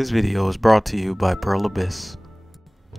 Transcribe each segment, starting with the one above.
This video is brought to you by Pearl Abyss.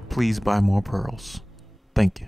Please buy more pearls. Thank you.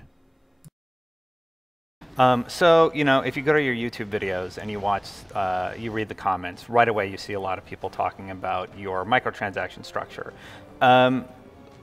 Um, so, you know, if you go to your YouTube videos and you watch, uh, you read the comments, right away you see a lot of people talking about your microtransaction structure. Um,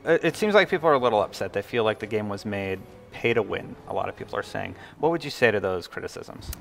it, it seems like people are a little upset. They feel like the game was made pay to win, a lot of people are saying. What would you say to those criticisms?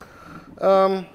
Um,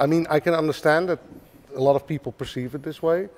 I mean, I can understand that a lot of people perceive it this way,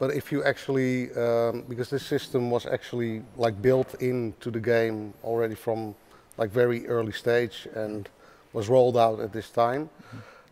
but if you actually, um, because this system was actually like built into the game already from like very early stage and was rolled out at this time.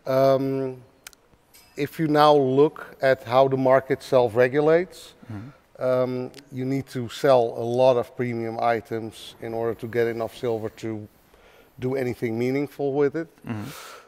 Um, if you now look at how the market self-regulates, um, you need to sell a lot of premium items in order to get enough silver to do anything meaningful with it.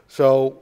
So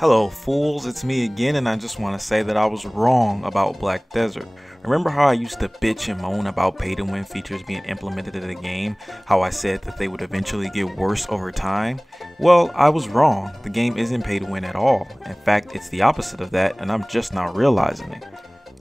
Hello, fools. It's me again, and I just want to say that I was wrong about Black Desert. Remember how I used to bitch and moan about pay to win features being implemented in the game? How I said that they would eventually get worse over time? Well, I was wrong. The game isn't pay to win at all. In fact, it's the opposite of that, and I'm just not realizing it.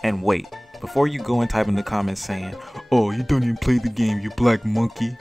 And wait, before you go and type in the comments saying, Oh, you don't even play the game, you black monkey.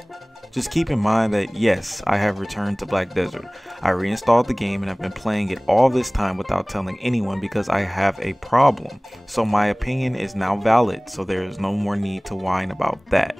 Just keep in mind that yes, I have returned to Black Desert. I reinstalled the game and have been playing it all this time without telling anyone because I have a problem. So my opinion is now valid, so there is no more need to whine about that.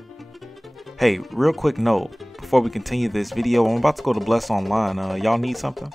Hey, real quick note, before we continue this video, I'm about to go to Bless Online. Uh, y'all need something?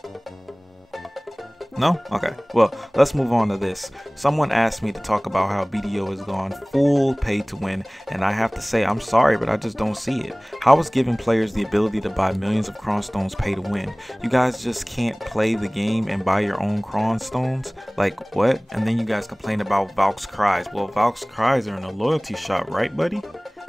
No? Okay. Well, let's move on to this. Someone asked me to talk about how BDO has gone full pay to win, and I have to say I'm sorry, but I just don't see it. How is giving players the ability to buy millions of Cron Stones pay to win? You guys just can't play the game and buy your own Cron Stones? Like, what? And then you guys complain about Valk's Cries. Well, Valk's Cries are in a loyalty shop, right, buddy?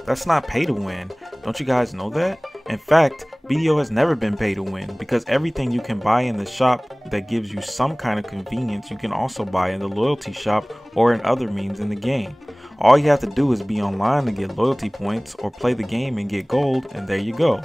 That's not pay to win. Don't you guys know that? In fact, BDO has never been pay to win because everything you can buy in the shop that gives you some kind of convenience you can also buy in the loyalty shop or in other means in the game. All you have to do is be online to get loyalty points or play the game and get gold and there you go.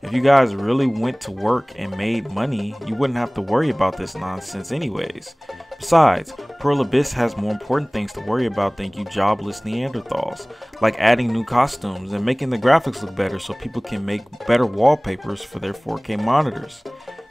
If you guys really went to work and made money, you wouldn't have to worry about this nonsense anyways. Besides, Pearl Abyss has more important things to worry about than you jobless Neanderthals, like adding new costumes and making the graphics look better so people can make better wallpapers for their 4K monitors.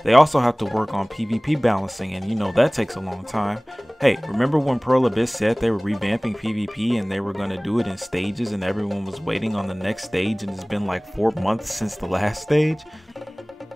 They also have to work on PvP balancing, and you know that takes a long time. Hey, remember when Pearl Abyss said they were revamping PvP and they were going to do it in stages and everyone was waiting on the next stage and it's been like 4 months since the last stage?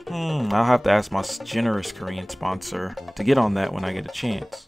Hmm, I'll have to ask my generous Korean sponsor to get on that when I get a chance.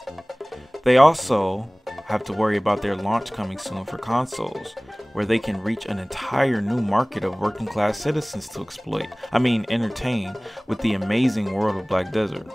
They also have to worry about their launch coming soon for consoles, where they can reach an entire new market of working class citizens to exploit, I mean entertain, with the amazing world of Black Desert.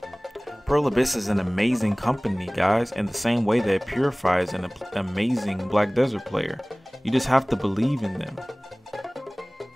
Pearl Abyss is an amazing company, guys, in the same way that Purify is an amazing Black Desert player. You just have to believe in them.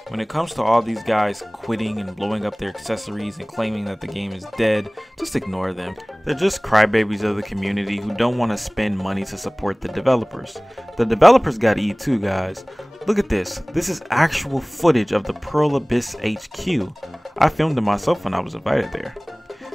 When it comes to all these guys quitting and blowing up their accessories and claiming that the game is dead, just ignore them. They're just crybabies of the community who don't want to spend money to support the developers. The developers got E too, guys. Look at this. This is actual footage of the Pearl Abyss HQ. I filmed it myself when I was invited there.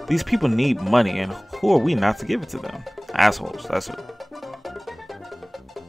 These people need money, and who are we not to give it to them? Assholes, that's it.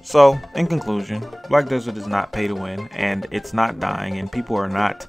So, in conclusion, Black Desert is not pay to win, and it's not dying, and people are not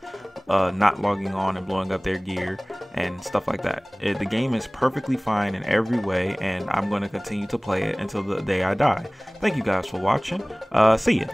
uh, not logging on and blowing up their gear and stuff like that. It, the game is perfectly fine in every way, and I'm going to continue to play it until the day I die. Thank you guys for watching. Uh, see ya.